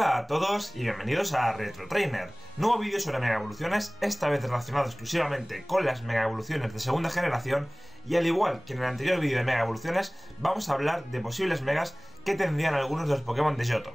Hola a todos y bienvenidos a Retro Trainer, nuevo vídeo sobre mega evoluciones, esta vez relacionado exclusivamente con las mega evoluciones de segunda generación y al igual que en el anterior vídeo de mega evoluciones, vamos a hablar de posibles megas que tendrían algunos de los Pokémon de Johto.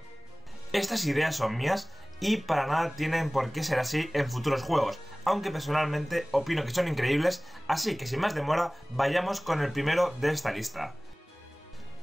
Estas ideas son mías y para nada tienen por qué ser así en futuros juegos, aunque personalmente opino que son increíbles, así que sin más demora, vayamos con el primero de esta lista.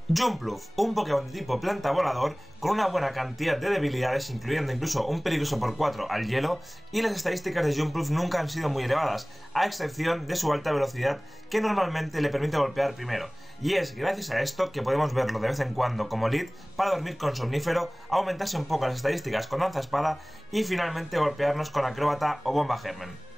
Jumpluff, un Pokémon de tipo planta volador con una buena cantidad de debilidades, incluyendo incluso un peligroso por 4 al hielo, y las estadísticas de Jumpluff nunca han sido muy elevadas, a excepción de su alta velocidad que normalmente le permite golpear primero. Y es gracias a esto que podemos verlo de vez en cuando como lead para dormir con Somnífero, aumentarse un poco las estadísticas con Danza Espada y finalmente golpearnos con Acróbata o Bomba Germen.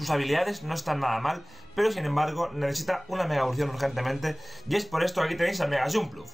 Sus habilidades no están nada mal, pero sin embargo necesita una mega evolución urgentemente y es por esto que aquí tenéis a Mega Jumpluff.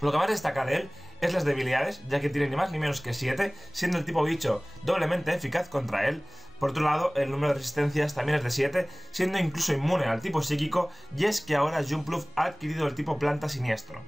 Lo que más destaca de él es las debilidades, ya que tiene ni más ni menos que 7, siendo el tipo bicho doblemente eficaz contra él. Por otro lado, el número de resistencias también es de 7, siendo incluso inmune al tipo psíquico, y es que ahora Jumpluff ha adquirido el tipo planta siniestro.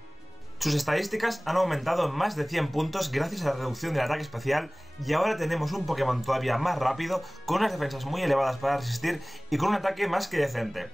Sus estadísticas han aumentado en más de 100 puntos gracias a la reducción del ataque especial y ahora tenemos un Pokémon todavía más rápido, con unas defensas muy elevadas para resistir y con un ataque más que decente.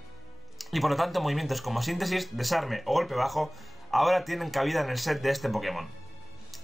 Y por lo tanto movimientos como síntesis, desarme o golpe bajo ahora tienen cabida en el set de este Pokémon.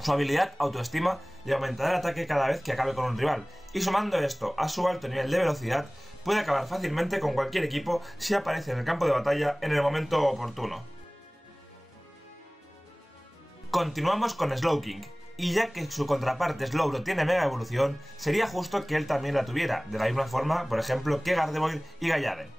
Su habilidad autoestima le aumentará el ataque cada vez que acabe con un rival, y sumando esto a su alto nivel de velocidad, puede acabar fácilmente con cualquier equipo si aparece en el campo de batalla en el momento oportuno. Continuamos con Slowking, y ya que su contraparte Slowbro tiene mega evolución, sería justo que él también la tuviera, de la misma forma, por ejemplo, que Gardevoir y Gallade.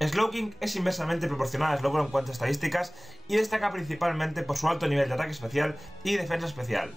Slowking es inversamente proporcional a Slowbro en cuanto a estadísticas y destaca principalmente por su alto nivel de ataque especial y defensa especial.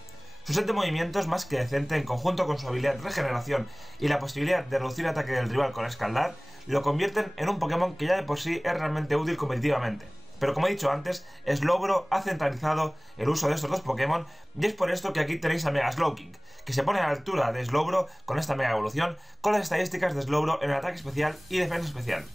Su set de movimientos más que decente en conjunto con su habilidad regeneración y la posibilidad de reducir el ataque del rival con escaldar, lo convierten en un Pokémon que ya de por sí es realmente útil competitivamente. Pero como he dicho antes, Slowbro ha centralizado el uso de estos dos Pokémon y es por esto que aquí tenéis a Mega Slowking, que se pone a la altura de Slowbro con esta mega evolución, con las estadísticas de Slowbro en el ataque especial y defensa especial.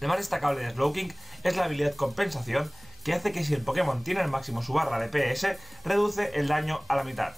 Lo más destacable de Slowking es la habilidad compensación, que hace que si el Pokémon tiene al máximo su barra de PS, reduce el daño a la mitad.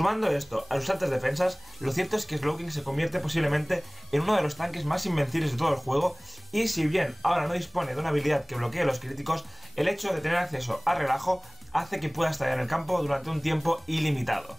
Sumando esto a sus altas defensas, lo cierto es que Slowking se convierte posiblemente en uno de los tanques más invencibles de todo el juego y si bien ahora no dispone de una habilidad que bloquee los críticos, el hecho de tener acceso a relajo hace que pueda estar en el campo durante un tiempo ilimitado.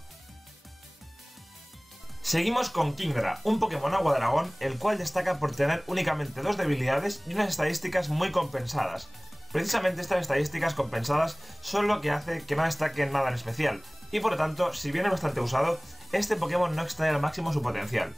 Seguimos con Kingdra, un Pokémon agua dragón, el cual destaca por tener únicamente dos debilidades y unas estadísticas muy compensadas. Precisamente estas estadísticas compensadas son lo que hace que no destaque nada en especial, y por lo tanto, si bien es bastante usado, este Pokémon no extrae al máximo su potencial.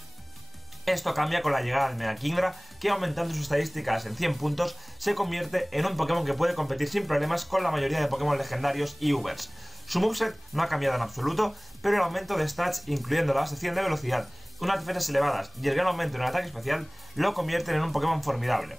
Esto cambia con la llegada del Mega Kingdra, que aumentando sus estadísticas en 100 puntos, se convierte en un Pokémon que puede competir sin problemas con la mayoría de Pokémon legendarios y Ubers. Su moveset no ha cambiado en absoluto, pero el aumento de stats, incluyendo la base 100 de velocidad, unas defensas elevadas y el gran aumento en el ataque especial, lo convierten en un Pokémon formidable.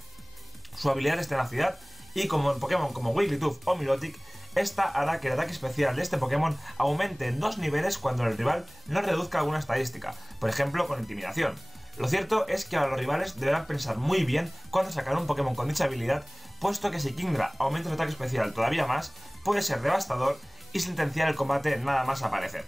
Su habilidad es tenacidad, y como en Pokémon como Wigglytuff o Milotic, esta hará que el ataque especial de este Pokémon aumente en dos niveles cuando el rival no reduzca alguna estadística, por ejemplo con intimidación. Lo cierto es que a los rivales deberán pensar muy bien cuando sacar un Pokémon con dicha habilidad, puesto que si Kingdra aumenta su ataque especial todavía más, puede ser devastador y sentenciar el combate nada más aparecer.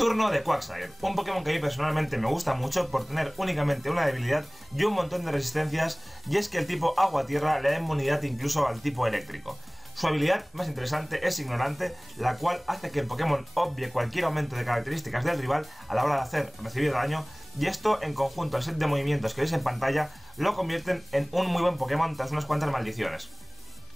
Turno de Quagsire, un Pokémon que a mí personalmente me gusta mucho por tener únicamente una debilidad y un montón de resistencias, y es que el tipo agua-tierra le da inmunidad incluso al tipo eléctrico. Su habilidad más interesante es Ignorante, la cual hace que el Pokémon obvie cualquier aumento de características del rival a la hora de hacer recibir daño, y esto en conjunto al set de movimientos que veis en pantalla lo convierten en un muy buen Pokémon tras unas cuantas maldiciones.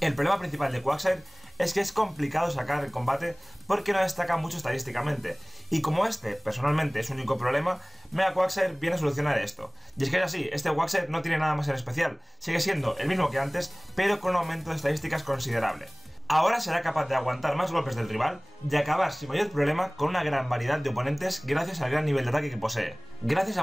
El problema principal de Quagsire es que es complicado sacar el combate porque no destaca mucho estadísticamente. Y como este, personalmente, es un único problema, Mega Quagsire viene a solucionar esto. Y es que es así, este Quagsire no tiene nada más en especial, sigue siendo el mismo que antes, pero con un aumento de estadísticas considerable. Ahora será capaz de aguantar más golpes del rival y acabar sin mayor problema con una gran variedad de oponentes gracias al gran nivel de ataque que posee. Gracias a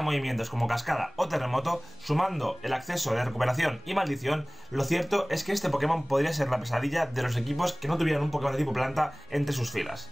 movimientos como cascada o terremoto, sumando el acceso de recuperación y maldición, lo cierto es que este Pokémon podría ser la pesadilla de los equipos que no tuvieran un Pokémon de tipo planta entre sus filas.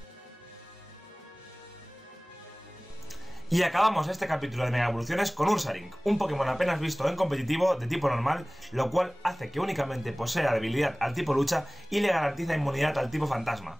Y acabamos este capítulo de Mega Evoluciones con Ursaring, un Pokémon apenas visto en competitivo de tipo normal, lo cual hace que únicamente posea debilidad al tipo lucha y le garantiza inmunidad al tipo fantasma.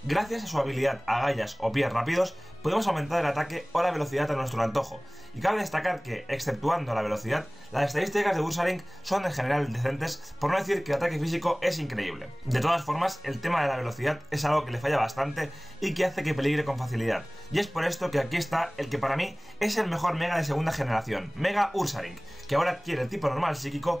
Gracias a su habilidad agallas o pies rápidos, podemos aumentar el ataque o la velocidad a nuestro antojo. Y cabe destacar que, exceptuando la velocidad, las estadísticas de Ursaring son en general decentes, por no decir que el ataque físico es increíble. De todas formas, el tema de la velocidad es algo que le falla bastante y que hace que peligre con facilidad. Y es por esto que aquí está el que para mí es el mejor Mega de segunda generación, Mega Ursaring, que ahora adquiere el tipo normal psíquico,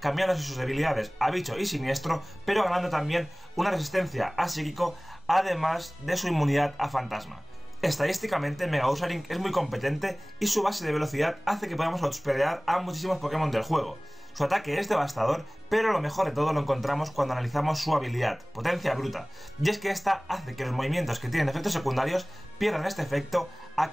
cambiándose sus debilidades a bicho y siniestro, pero ganando también una resistencia a psíquico, además de su inmunidad a fantasma. Estadísticamente, Mega Ursaring es muy competente y su base de velocidad hace que podamos outspedear a muchísimos Pokémon del juego. Su ataque es devastador, pero lo mejor de todo lo encontramos cuando analizamos su habilidad, potencia bruta. Y es que esta hace que los movimientos que tienen efectos secundarios pierdan este efecto a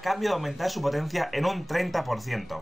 cambio de aumentar su potencia en un 30%.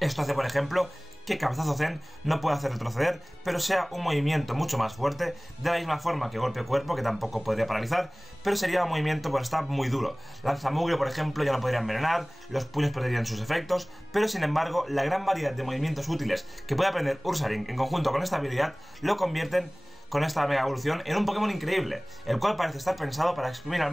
Esto hace, por ejemplo, que Cabezazo Zen no puede hacer retroceder, pero sea un movimiento mucho más fuerte, de la misma forma que Golpe Cuerpo, que tampoco podría paralizar, pero sería un movimiento por estar muy duro. Lanzamugre, por ejemplo, ya no podría envenenar, los puños perderían sus efectos, pero sin embargo, la gran variedad de movimientos útiles que puede aprender Ursaring en conjunto con esta habilidad lo convierten con esta mega evolución en un Pokémon increíble, el cual parece estar pensado para exprimir al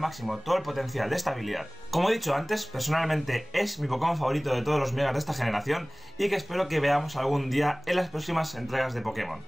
máximo todo el potencial de esta habilidad. Como he dicho antes, personalmente es mi Pokémon favorito de todos los megas de esta generación y que espero que veamos algún día en las próximas entregas de Pokémon.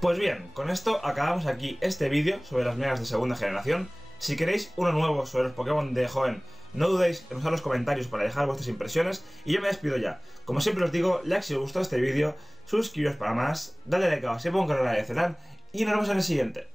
Pues bien, con esto acabamos aquí este vídeo sobre las megas de segunda generación. Si queréis uno nuevo sobre los Pokémon de joven, no dudéis en usar los comentarios para dejar vuestras impresiones y yo me despido ya. Como siempre os digo, like si os gustó este vídeo, suscribiros para más, dale like a si pongo que lo agradecerán y nos vemos en el siguiente.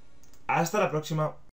Hasta la próxima.